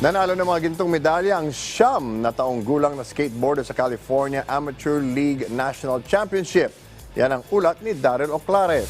Nanalo ng mga gintong medalya ang siyam na taong gulang na skateboarder sa California Amateur League National Championship. Yan ang ulat ni Daryl Oclares.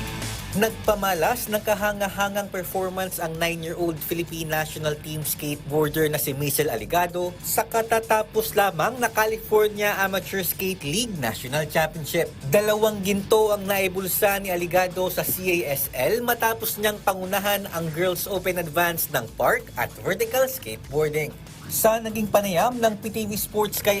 Nagpamalas ng kahanga-hangang performance ang 9-year-old Philippine National Team skateboarder na si Michelle Aligado sa katatapos lamang na California Amateur Skate League National Championship. Dalawang ginto ang naibulsa ni Aligado sa CASL matapos niyang pangunahan ang Girls Open Advance ng park at vertical skateboarding. Sa naging panayam ng PTV Sports kay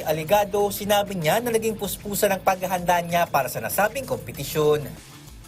Aligado, sinabi niya na naging puspusan ang paghahanda niya para sa nasabing kompetisyon.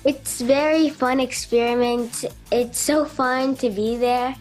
It's very fun experiment. It's so fun to be there.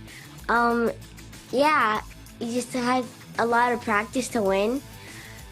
Um, yeah, you just had a lot of practice to win.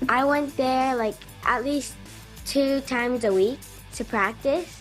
I went there like at least two times a week to practice.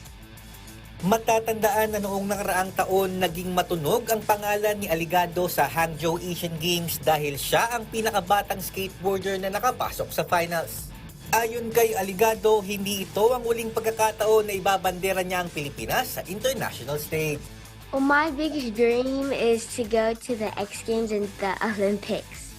Matatandaan na noong nakaraang taon naging matunog ang pangalan ni Aligado sa Hangzhou Asian Games dahil siya ang pinakabatang skateboarder na nakapasok sa finals. Ayon kay Aligado, hindi ito ang uling pagkakataon na ibabandera niya ang Pilipinas sa international stage. Well, my biggest dream is to go to the X Games and the Olympics.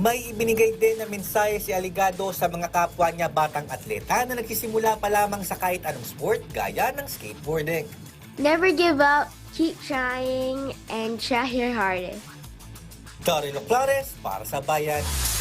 May ibinigay din na mensahe si Aligado sa mga kapwa niya batang atleta na nagsisimula pa lamang sa kahit anong sport gaya ng skateboarding. Never give up, keep trying, and try your hardest. Daryl Oclares para sa Bayan.